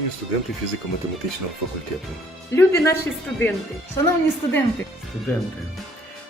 Шановні студенти фізико-математичного факультету, Любі наші студенти, Шановні студенти, Студенти,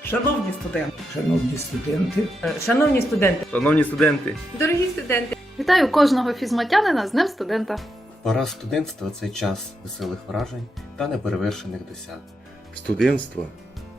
Шановні студенти, Шановні студенти, е, шановні студенти, шановні студенти, дорогі студенти, вітаю кожного фізматянина з Днем студента. Пора студентства це час веселих вражень та неперевершених досягнень. студентство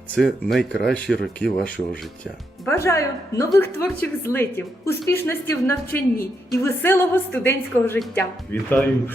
це найкращі роки вашого життя. бажаю нових творчих злетів, успішності в навчанні і веселого студентського життя. вітаю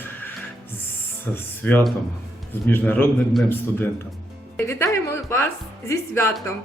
з святом, з Міжнародним днем студента. Вітаємо вас зі святом.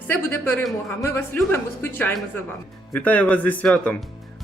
Все буде перемога. Ми вас любимо, скучаємо за вами. Вітаю вас зі святом!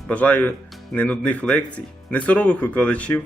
Бажаю ненудних лекцій, несурових викладачів,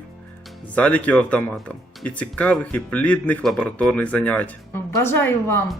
заліків автоматом і цікавих і плідних лабораторних занять. Бажаю вам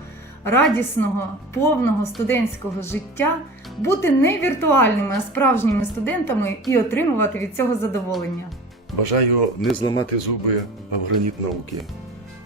радісного, повного студентського життя, бути не віртуальними, а справжніми студентами і отримувати від цього задоволення. Бажаю не зламати зуби об граніт науки,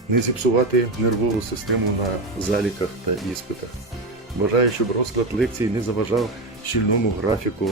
не зіпсувати нервову систему на заліках та іспитах. Бажаю, щоб розклад лекцій не заважав щільному графіку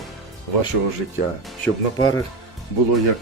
вашого життя, щоб на парах було як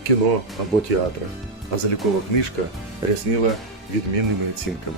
в кіно або театрах, а залікова книжка рясніла відмінними оцінками.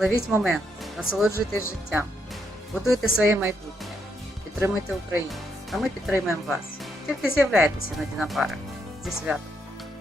Ловіть момент, насолоджуйтесь життям, будуйте своє майбутнє, підтримуйте Україну, а ми підтримуємо вас. Тільки з'являйтеся на дінапарах зі святом.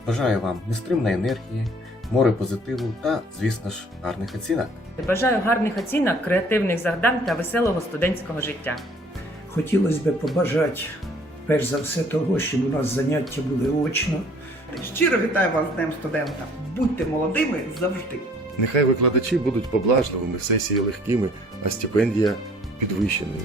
Бажаю вам нестримної енергії, море позитиву та, звісно ж, гарних оцінок. бажаю гарних оцінок, креативних завдань та веселого студентського життя. хотілося б побажати перш за все того, щоб у нас заняття були очно, Щиро вітаю вас з Днем студента. Будьте молодими завжди. Нехай викладачі будуть поблажливими, сесії легкими, а стипендія підвищеною.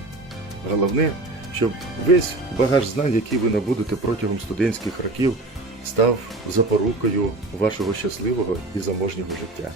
Головне, щоб весь багаж знань, який ви набудете протягом студентських років, став запорукою вашого щасливого і заможнього життя.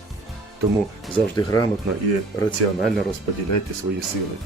Тому завжди грамотно і раціонально розподіляйте свої сили,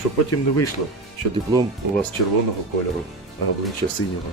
щоб потім не вийшло, що диплом у вас червоного кольору, а обличчя синього.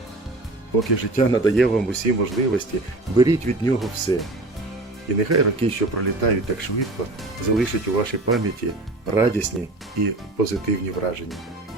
Поки життя надає вам усі можливості, беріть від нього все. І нехай роки, що пролітають так швидко, залишать у вашій пам'яті радісні і позитивні враження.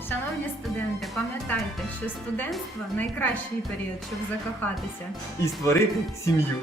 Шановні студенти, пам'ятайте, що студентство найкращий період, щоб закохатися. І створити сім'ю.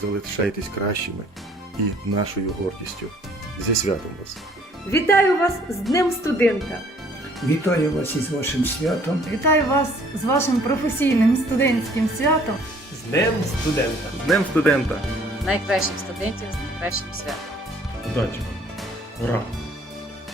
Залишайтесь кращими і нашою гордістю. Зі святом вас! Вітаю вас з Днем студента! Вітаю вас із вашим святом. Вітаю вас з вашим професійним студентським святом. З Днем студента! З Днем студента! Найкращих студентів з найкращим святом. Удачі! Ура!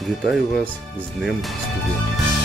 Вітаю вас з Днем студента!